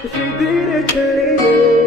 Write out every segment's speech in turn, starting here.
ရှိသေးတဲ့ချစ်လေးရဲ့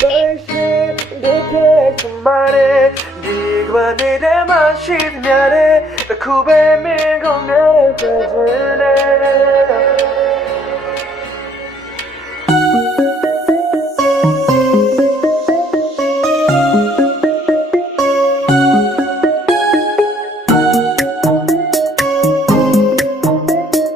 ပိုင်ရှင်တို့တဲ့ချမတဲ့ဒီကဘာနေတဲ့မရှိသမျှတဲ့အခု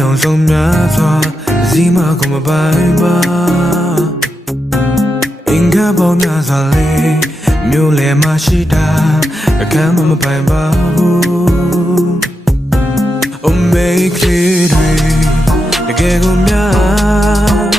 ရောင်ဆုံးများစွာဇီမကုန်မပိုင်ပါအင်္ဂါပေါ်များစွာလေးမြို့လယ်မှာရှိတာအခမ်းမမပိုင်ပါဘူး Oh make it real တကယ်ကိုများ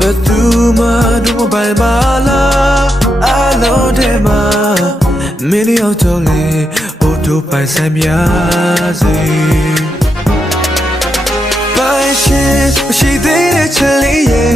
ဘယ်သူမှတော့မပိုင်ပါလားအလုံးထဲမှာမင်းရောက်တော့လေအိုတိုပိုင်ဆိုင်ပြစေ မရှိသေးတဲ့ချစ်လေးရဲ့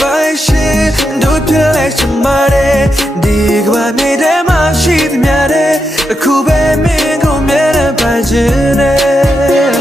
ပိုင်ရှင်တို့ပြလိုက်ချင်ပါတယ်ဒီကဘာမြေထဲမှာရှိသမျှတဲ့အခုပဲမင်းကိုမြဲတဲ့ပိုင်ရှင်နဲ့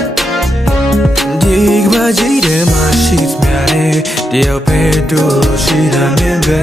ဒီကဘာကြီးထဲမှာရှိသမျှတဲ့တယောက်ပဲတို့ရှိတာမြင်ပဲ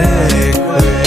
ခွဲ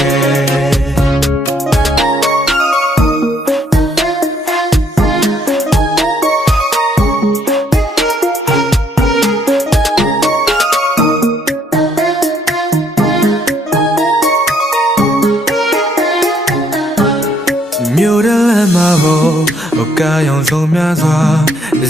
မ်းမှာပေါ်ဘကားရောင်ဆုံးများစွာ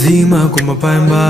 ဇီမကိုမပိုင်ပါ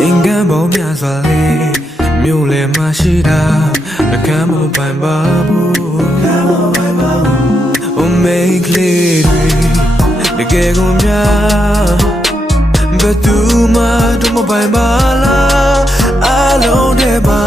အင်္ဂန်ပေါ်များစွာလေးမြို့လယ်မှာရှိတာအခမ်းမပိုင်ပါဘူး Oh make it real တကယ်ကိုများဘယ်သူမှတော့မပိုင်ပါလားအလုံးထဲမှာ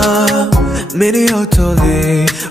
မင်းရောက်တော့လေ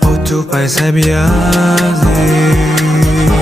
ဟိုသူပိုင်ဆိုင်ပြစေ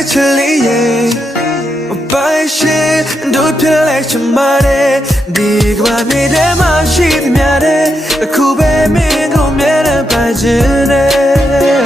သေးတဲ့ချစ်လေးရဲ့ပိုင်ရှင်တို့ပြလိုက်ချင်ပါတယ်ဒီကဘာမြေထဲမှာရှိသမျှတဲ့အခုပဲမင်းကိုမြဲတဲ့ပိုင်ရှင်နဲ့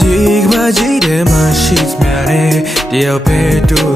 ဒီကဘာကြီးထဲမှာရှိသမျှတဲ့တယောက်ပဲတို့လို့ရှိတာမြင်ပဲ